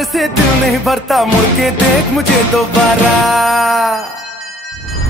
प्यार से दिल नहीं भरता, मुड़ के देख मुझे दोबारा।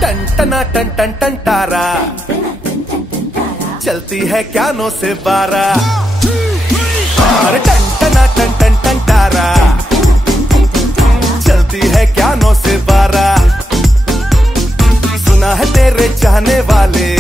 टन, टना, टन टन टन, तारा। चलती है क्या नो से बारा। अरे टन, टना, टन टन टन, तारा। चलती है क्या नो से बारा। सुना है तेरे चाहने वाले।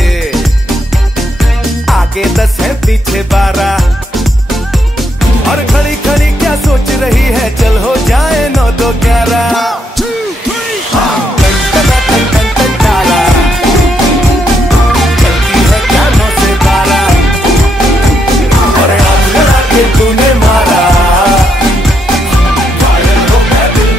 आगे दस है पीछे बारह